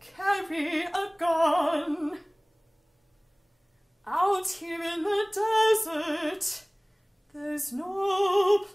carry a gun. Out here in the desert, there's no place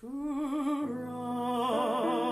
to run.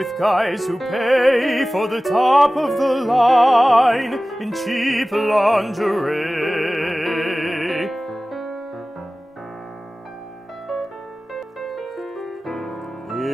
with guys who pay for the top of the line in cheap lingerie.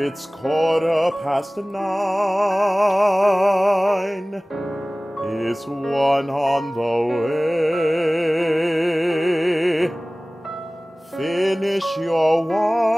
It's quarter past nine. It's one on the way. Finish your wine.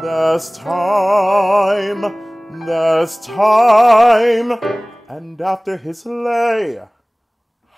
There's time, there's time. And after his lay,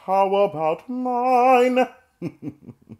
how about mine?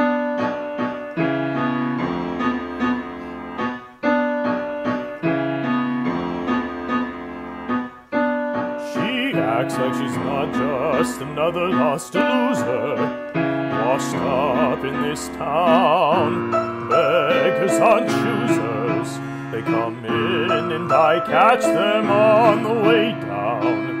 like she's not just another lost loser, washed up in this town. Beggars on choosers, they come in and I catch them on the way down.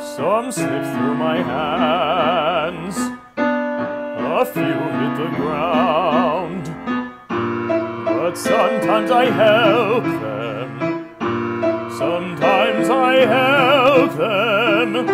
Some slip through my hands, a few hit the ground, but sometimes I help them. Sometimes I help them.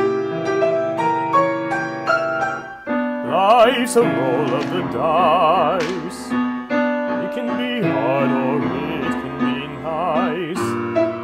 Life's a roll of the dice. It can be hard or it can be nice.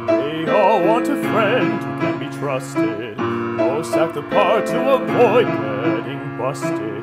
They all want a friend who can be trusted. Most act the part to avoid getting busted.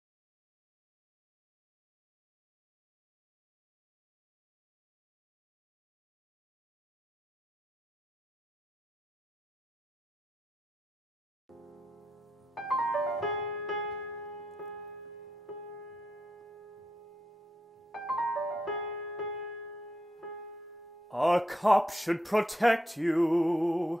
A cop should protect you.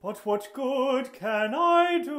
But what good can I do?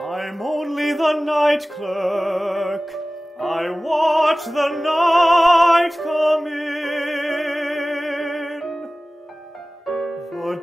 I'm only the night clerk. I watch the night come in.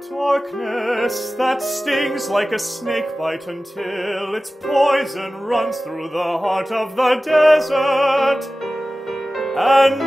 Darkness that stings like a snakebite until its poison runs through the heart of the desert. And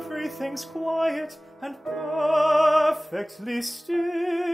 everything's quiet and perfectly still.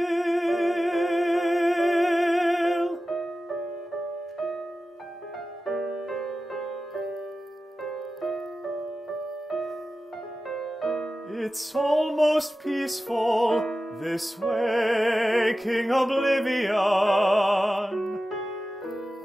It's all almost peaceful, this waking oblivion.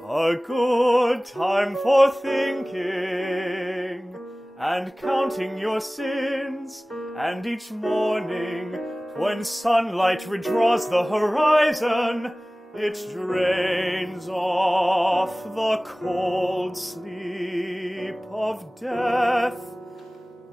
A good time for thinking and counting your sins, and each morning when sunlight redraws the horizon, it drains off the cold sleep of death.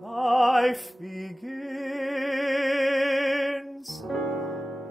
Life begins.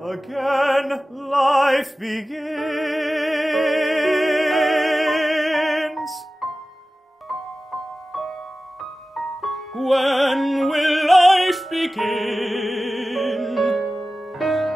Again, life begins. When will life begin?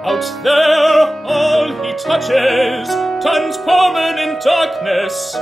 Out there, all he touches turns permanent darkness.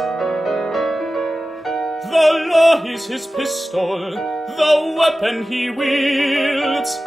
The law is his pistol, the weapon he wields,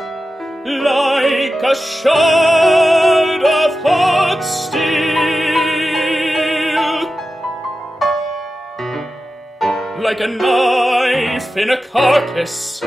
like a shard of hot steel. Like a knife in a carcass.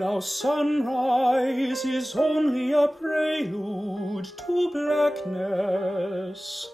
Now sunrise is only a prelude to blackness.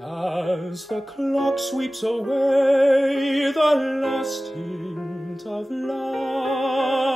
As the clock sweeps away the last hint of light,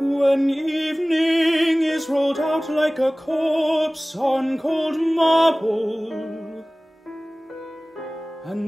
when evening is rolled out like a corpse on cold marble,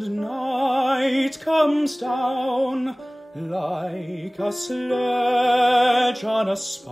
and night comes down like a sledge on a spike.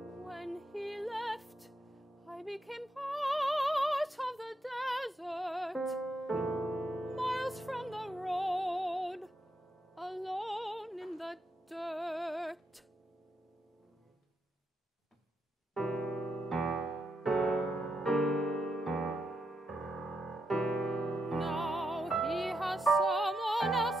Someone else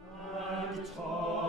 and talk.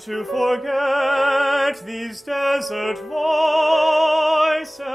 to forget these desert voices.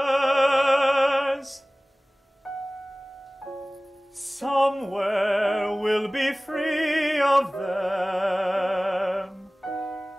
Somewhere we'll be free of them.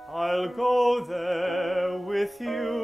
I'll go there with you.